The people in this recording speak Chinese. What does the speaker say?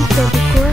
Itu.